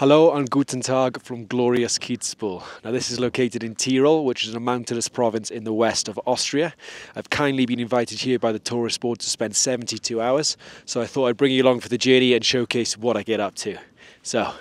Hello and guten Tag from glorious Kitzbühel. Now this is located in Tyrol, which is a mountainous province in the west of Austria. I've kindly been invited here by the tourist board to spend 72 hours, so I thought I'd bring you along for the journey and showcase what I get up to. So,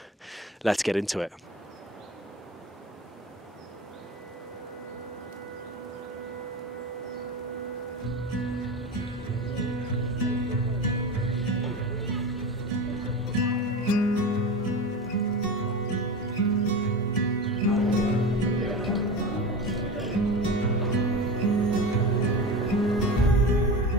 let's get into it.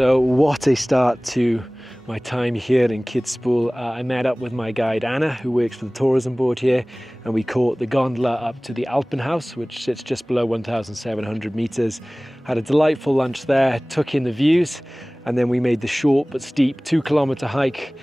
So what a start to my time here in Kitzbühel. Uh, I met up with my guide Anna, who works for the tourism board here, and we caught the gondola up to the Alpenhaus, which sits just below 1,700 meters. Had a delightful lunch there, took in the views, and then we made the short but steep two kilometer hike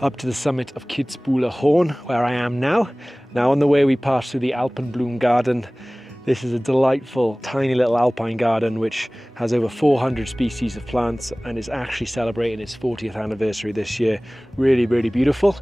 up to the summit of Kitzbüheler Horn, where I am now. Now on the way we passed through the Alpenblumen Garden, this is a delightful tiny little alpine garden which has over 400 species of plants and is actually celebrating its 40th anniversary this year. Really, really beautiful.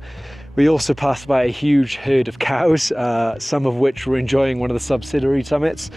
We also passed by a huge herd of cows, uh, some of which were enjoying one of the subsidiary summits.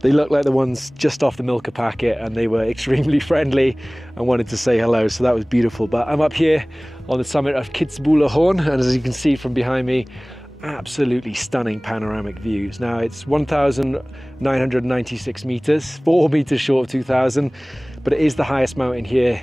They looked like the ones just off the Milka packet and they were extremely friendly and wanted to say hello, so that was beautiful. But I'm up here on the summit of Kitzbüheler Horn and as you can see from behind me, absolutely stunning panoramic views. Now it's 1,996 meters, four meters short of 2,000, but it is the highest mountain here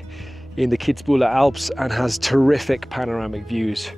in the Kitzbüheler Alps and has terrific panoramic views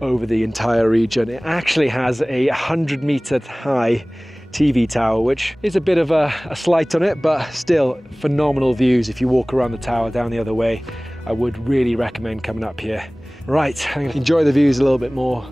over the entire region. It actually has a 100 meter high TV tower, which is a bit of a, a slight on it, but still phenomenal views. If you walk around the tower down the other way, I would really recommend coming up here. Right, I'm gonna enjoy the views a little bit more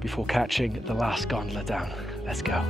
before catching the last gondola down. Let's go.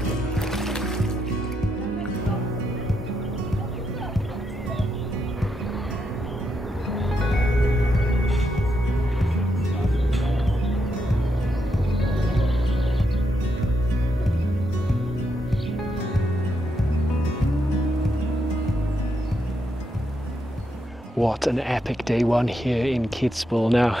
What an epic day one here in Kitzbühel. Now,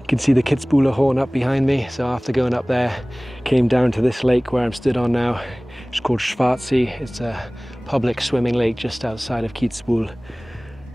you can see the Kitzbüheler Horn up behind me. So after going up there, came down to this lake where I'm stood on now. It's called Schwarzsee. It's a public swimming lake just outside of Kitzbühel.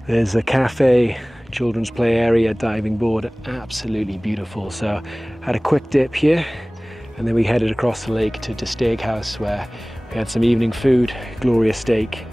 There's a cafe, children's play area, diving board, absolutely beautiful. So had a quick dip here and then we headed across the lake to the Steakhouse where we had some evening food, glorious steak,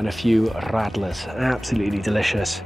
and a few radlers. Absolutely delicious.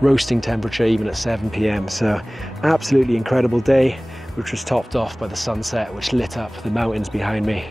Roasting temperature even at 7 p.m. So absolutely incredible day, which was topped off by the sunset, which lit up the mountains behind me.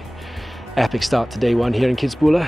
Epic start to day one here in Kitzbühel.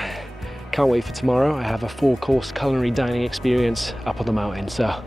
Can't wait for tomorrow. I have a four course culinary dining experience up on the mountain. So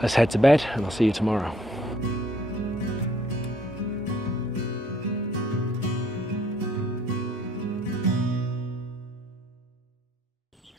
let's head to bed and I'll see you tomorrow.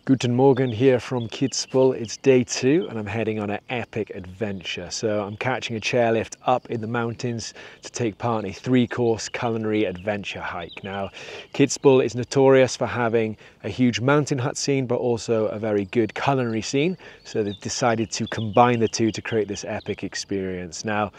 Guten Morgen here from Kitzbühel. It's day two and I'm heading on an epic adventure. So I'm catching a chairlift up in the mountains to take part in a three-course culinary adventure hike. Now, Kitzbühel is notorious for having a huge mountain hut scene, but also a very good culinary scene. So they've decided to combine the two to create this epic experience. Now,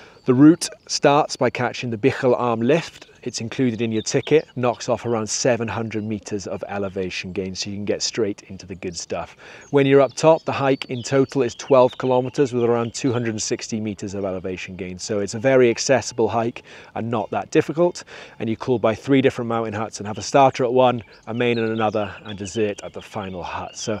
the route starts by catching the Bichlalm lift it's included in your ticket, knocks off around 700 meters of elevation gain, so you can get straight into the good stuff. When you're up top, the hike in total is 12 kilometers with around 260 meters of elevation gain. So it's a very accessible hike and not that difficult. And you call by three different mountain huts and have a starter at one, a main at another, and dessert at the final hut. So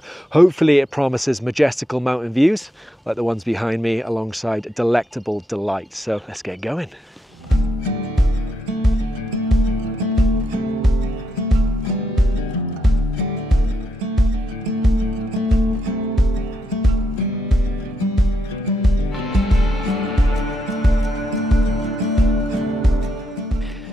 hopefully it promises majestical mountain views like the ones behind me alongside delectable delights. So let's get going.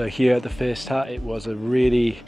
So here at the first hut, it was a really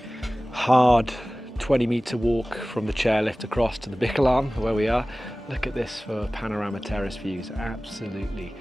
hard 20 meter walk from the chairlift across to the Bichlalm where we are. Look at this for panorama terrace views, absolutely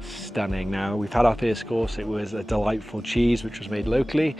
stunning. Now we've had our first course, it was a delightful cheese which was made locally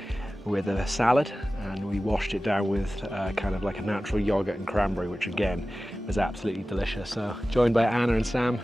with a salad and we washed it down with uh, kind of like a natural yogurt and cranberry, which again was absolutely delicious. So joined by Anna and Sam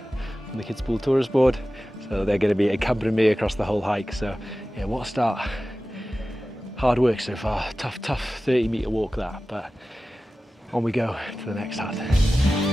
from the Kitzbühel Tourist Board. So they're going to be accompanying me across the whole hike. So yeah, what a start. Hard work so far. Tough, tough 30 meter walk that, but on we go to the next hut.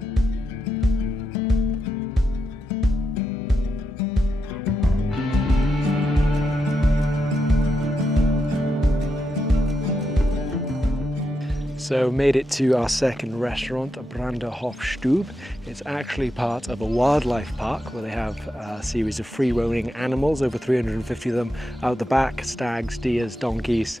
So made it to our second restaurant, Branderhofstube. It's actually part of a wildlife park where they have a series of free roaming animals, over 350 of them out the back, stags, deers, donkeys.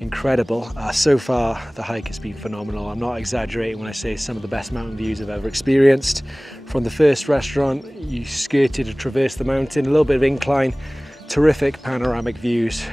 Incredible. Uh, so far the hike has been phenomenal. I'm not exaggerating when I say some of the best mountain views I've ever experienced. From the first restaurant, you skirted or traversed the mountain, a little bit of incline, terrific panoramic views,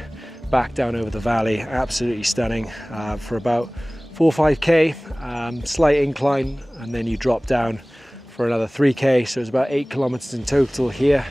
back down over the valley, absolutely stunning uh, for about four or 5k, um, slight incline, and then you drop down for another 3k. So it's about eight kilometers in total here.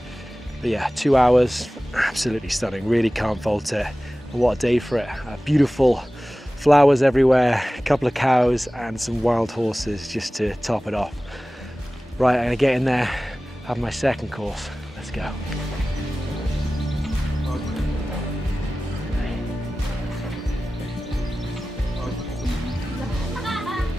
But yeah, two hours, absolutely stunning. Really can't fault it. What a day for it. Uh, beautiful flowers everywhere, a couple of cows and some wild horses just to top it off. Right, I'm gonna get in there, have my second course. Let's go.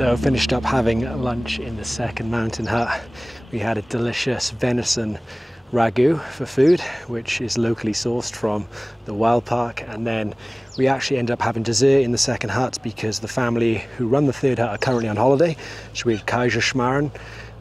So finished up having lunch in the second mountain hut. We had a delicious venison ragu for food, which is locally sourced from the wild park. And then we actually end up having dessert in the second hut because the family who run the third hut are currently on holiday. So we had Kaiserschmarrn,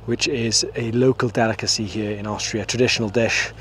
which is a local delicacy here in Austria, traditional dish.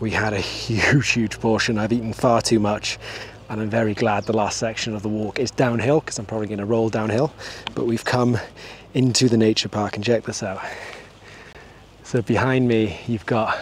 We had a huge, huge portion. I've eaten far too much and I'm very glad the last section of the walk is downhill because I'm probably going to roll downhill. But we've come into the nature park and check this out. So behind me you've got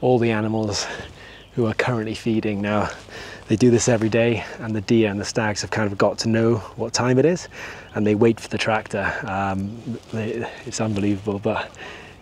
all the animals who are currently feeding. Now they do this every day and the deer and the stags have kind of got to know what time it is and they wait for the tractor. Um, they, it's unbelievable but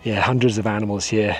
yeah hundreds of animals here.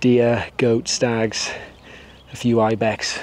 Deer goat stags a few ibex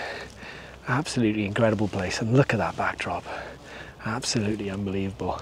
Absolutely incredible place. And look at that backdrop. Absolutely unbelievable.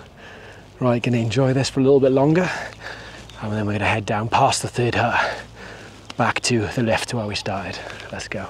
Right, gonna enjoy this for a little bit longer. And then we're gonna head down past the third hut, back to the left to where we started. Let's go.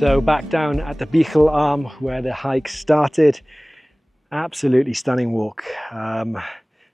So back down at the Bichlalm where the hike started. Absolutely stunning walk. Um,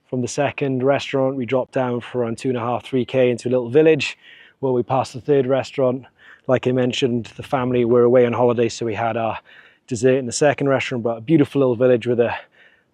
from the second restaurant, we dropped down for around two and a half, three K into a little village where we passed the third restaurant. Like I mentioned, the family were away on holiday, so we had our dessert in the second restaurant, but a beautiful little village with a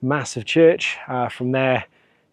massive church. Uh, from there,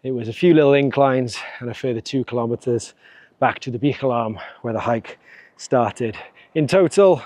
it was a few little inclines and a further two kilometers back to the Bichlalm where the hike started. In total,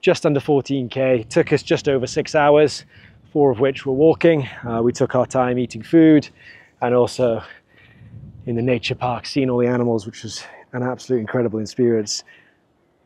just under 14k. Took us just over six hours, four of which were walking. Uh, we took our time eating food and also in the nature park, seeing all the animals, which was an absolute incredible experience.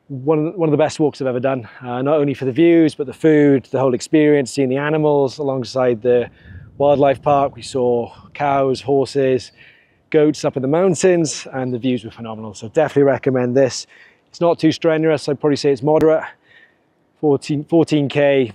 One of the, one of the best walks I've ever done, uh, not only for the views, but the food, the whole experience, seeing the animals alongside the wildlife park. We saw cows, horses, goats up in the mountains, and the views were phenomenal. So definitely recommend this. It's not too strenuous. I'd probably say it's moderate. 14, 14K,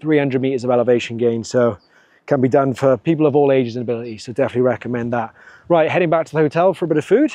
300 meters of elevation gain. So can be done for people of all ages and abilities. So definitely recommend that. Right, heading back to the hotel for a bit of food.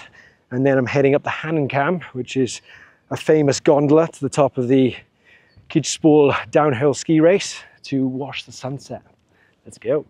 And then I'm heading up the Hahnenkamm, which is a famous gondola to the top of the Kitzbühel downhill ski race to watch the sunset. Let's go.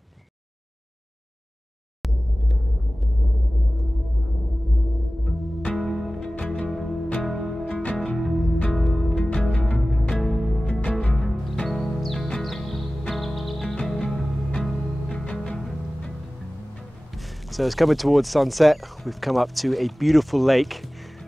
So it's coming towards sunset. We've come up to a beautiful lake,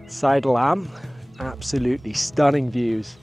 Seidlalm. Absolutely stunning views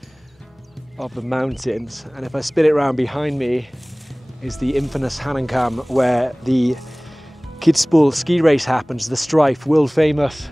of the mountains. And if I spin it around behind me is the infamous Hahnenkamm where the Kitzbühel ski race happens, the Streif, world famous,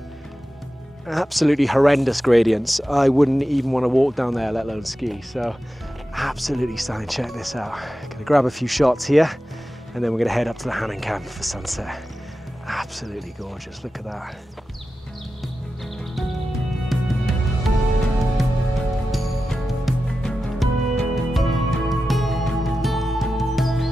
absolutely horrendous gradients. I wouldn't even want to walk down there, let alone ski. So absolutely stunning, check this out. Gonna grab a few shots here and then we're gonna head up to the Hahnenkamm for sunset. Absolutely gorgeous, look at that.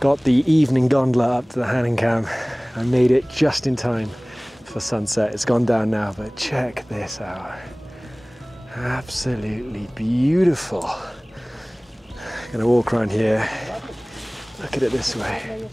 Got the evening gondola up to the Hahnenkamm. I made it just in time for sunset. It's gone down now, but check this out. Absolutely beautiful. Gonna walk around here. Look at it this way.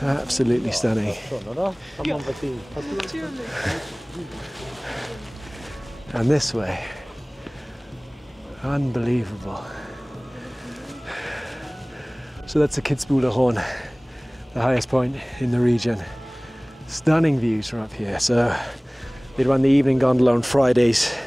Absolutely stunning. And this way. Unbelievable. So that's the Kitzbüheler Horn, the highest point in the region. Stunning views from up here. So they run the evening gondola on Fridays,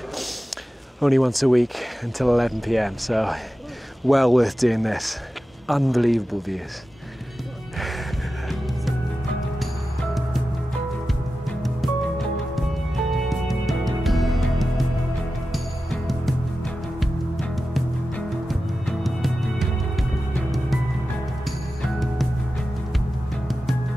only once a week until 11 p.m. So well worth doing this. Unbelievable views.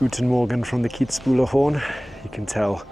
Guten Morgen from the Kitzbüheler Horn. You can tell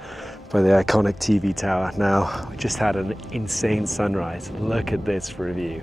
by the iconic TV tower. Now, we just had an insane sunrise. Look at this for a view.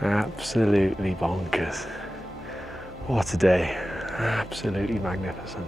Absolutely bonkers. What a day. Absolutely magnificent.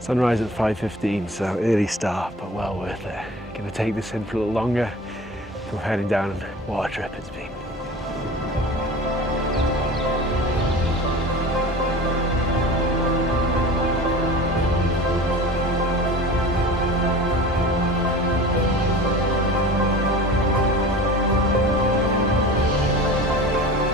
Sunrise at 5.15, so early start, but well worth it. Gonna take this in for a little longer. I'm heading down and what a trip it's been.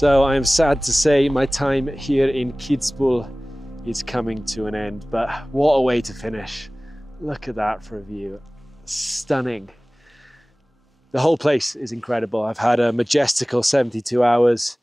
So I'm sad to say my time here in Kitzbühel is coming to an end. But what a way to finish. Look at that for a view. Stunning. The whole place is incredible. I've had a majestical 72 hours.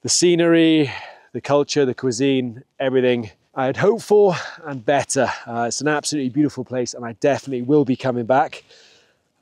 The scenery, the culture, the cuisine, everything I had hoped for and better. Uh, it's an absolutely beautiful place and I definitely will be coming back.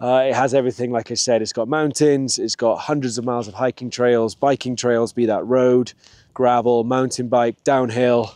Uh, it has everything, like I said, it's got mountains, it's got hundreds of miles of hiking trails, biking trails, be that road, gravel, mountain bike, downhill.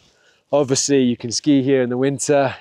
Obviously, you can ski here in the winter.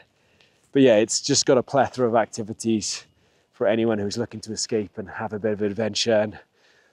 But yeah, it's just got a plethora of activities for anyone who's looking to escape and have a bit of adventure. And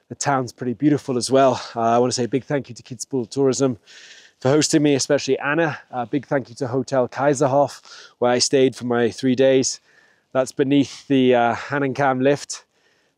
the town's pretty beautiful as well. Uh, I want to say a big thank you to Kitzbühel Tourism for hosting me, especially Anna. A big thank you to Hotel Kaiserhof, where I stayed for my three days. That's beneath the uh, Hahnenkamm lift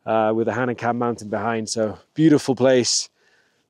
uh, with the Hahnenkamm mountain behind. So beautiful place,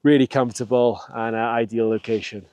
really comfortable and an ideal location.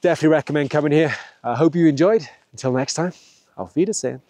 Definitely recommend coming here. I hope you enjoyed. Until next time, auf Wiedersehen.